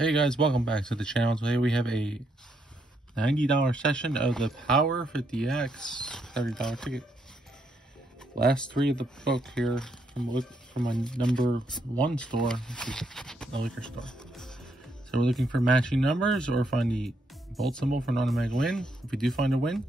Hey guys, welcome back to the channel. Today we have a $90 session of the Power 50X $30 ticket. Last three of the book here from, from my number one store, which is the liquor store. So we're looking for matching numbers or find the bolt symbol for an automatic win. If we do find a win,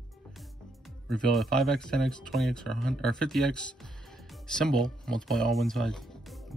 reveal a 5x, 10x, 20x, or, or 50x symbol, multiply all wins by,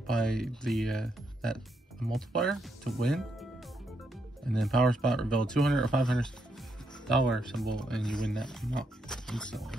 by the uh, that multiplier to win and then power spot reveal 200 or 500 dollar symbol and you win that instantly.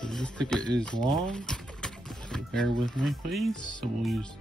So this ticket is long. So bear with me please. So we'll use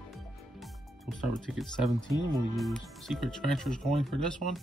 we'll start with ticket 17 we'll use secret scratchers coin for this one.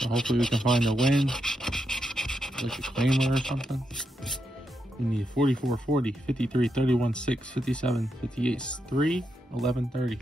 So hopefully we can find a win. Like a claimer or something. We need 44 40 53 31 6 57 58 3 11 30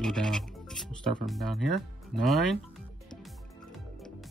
We'll go down. We'll start from down here. 9,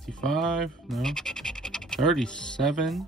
55, no, 37,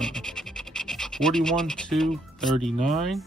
uh, 41 to 39,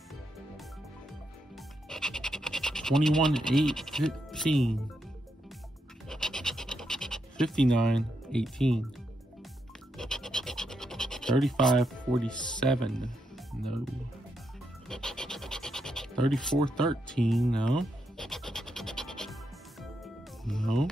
21, 8, 15, 59, 18, 35, 47, no, 34, 13, no, no.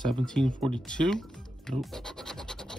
1742. Nope.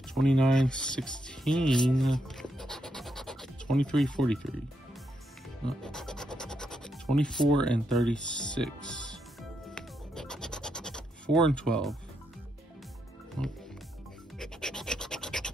2916. 2343. No. 24 and 36. 4 and 12. Nope.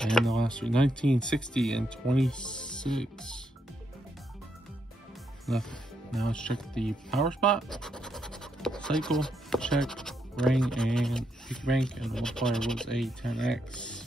And the last three. 1960 and 26. Nothing. Now let's check the power spot cycle, check, ring, and pick rank, and the multiplier was a 10x.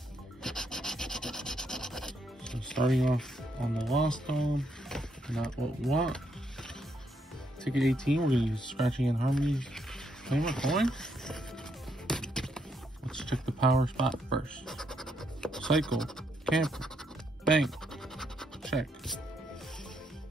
So starting off on the lost column, not what we want. Ticket 18, we're to use Scratching and Harmony Claimer coin. Let's check the power spot first. Cycle, camper, bank, check.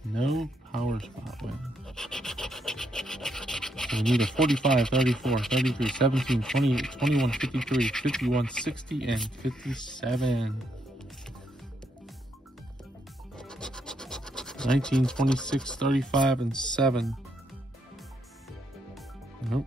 No power spot win. We need a 45, 34, 33, 17, 28, 21, 53, 51, 60, and 57. 19, 26, 35, and 7. Nope.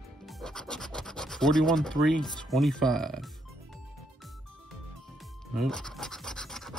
41, 3, 25. Nope.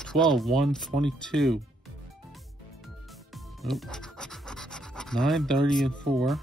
12, 1, 22. Nope. 9, 30, and 4.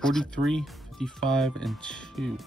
43, 55, and 2.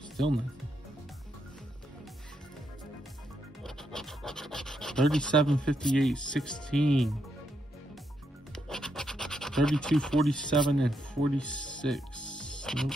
Still nothing. 37, 58, 16. 32, 47, and 46. Nope.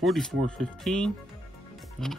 44, 15. Nope.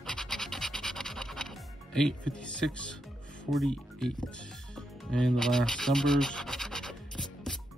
8, 56, 48. And the last numbers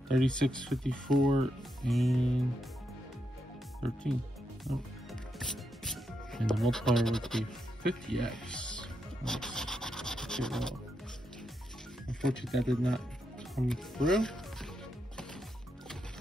36, 54, and 13. Oh. And the multiplier would be 50x. Okay, well, unfortunately that did not come through.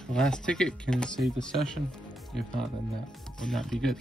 The last ticket can save the session. If not, then that would not be good.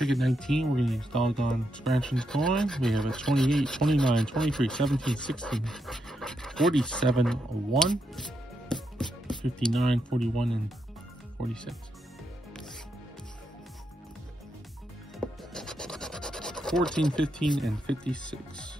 Ticket 19, we're going to use Doggone Scratch and Coin. We have a 28, 29, 23, 17, 16, 47, 1. 59, 41, and 46. Fourteen, fifteen, and fifty-six.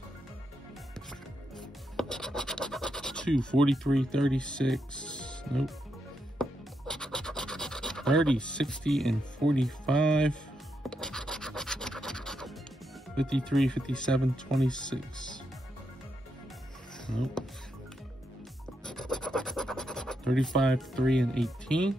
Two, forty-three, thirty-six. Nope. 30, 60, and 45. 53, 57, 26. Nope. 35, 3, and 18.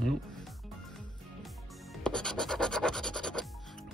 Nope.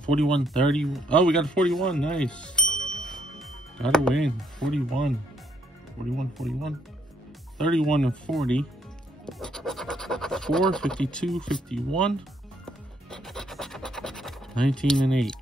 41, 30. Oh, we got 41. Nice. Got a win. 41. 41, 41. 31 and 40. 4, 52, 51. 19 and 8.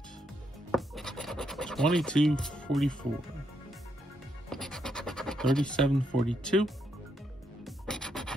22, 44. 3742.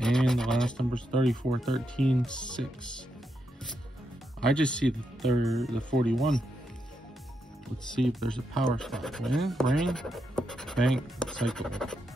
And the last number is 3413 6. I just see the third, the 41. Let's see if there's a power spot. Win, rain, bank, cycle.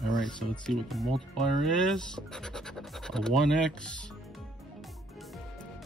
All right, so let's see what the multiplier is. A 1x.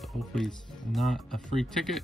Hopefully it's not a free ticket.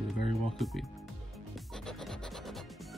It very well could be.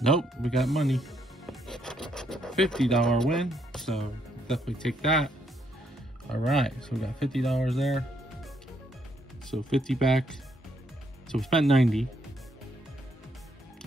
Nope, we got money. $50 win, so definitely take that. All right, so we got $50 there. So 50 back. So we spent 90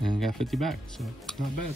and got 50 back. So not bad.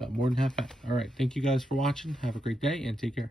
Got more than half back. All right. Thank you guys for watching. Have a great day and take care.